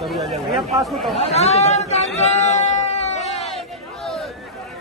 भैया पास में तो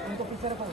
उनको पीछे रखो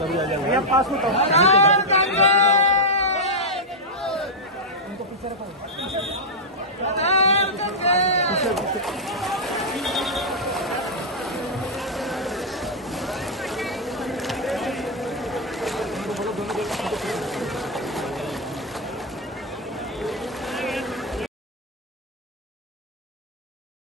भैया पास में तो उनको पीछे रखो।